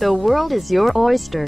The world is your oyster.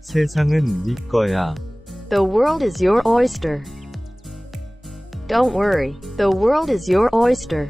세상은 네 거야. The world is your oyster. Don't worry. The world is your oyster.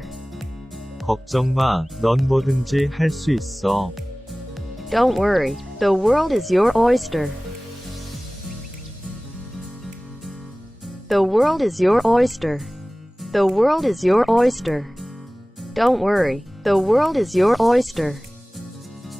걱정 마. 넌 뭐든지 할 수 있어. Don't worry. The world is your oyster. The world is your oyster. The world is your oyster. Don't worry. The world is your oyster.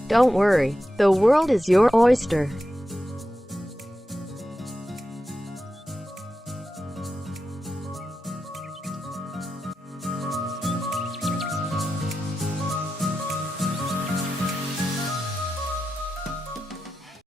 Don't worry. The world is your oyster.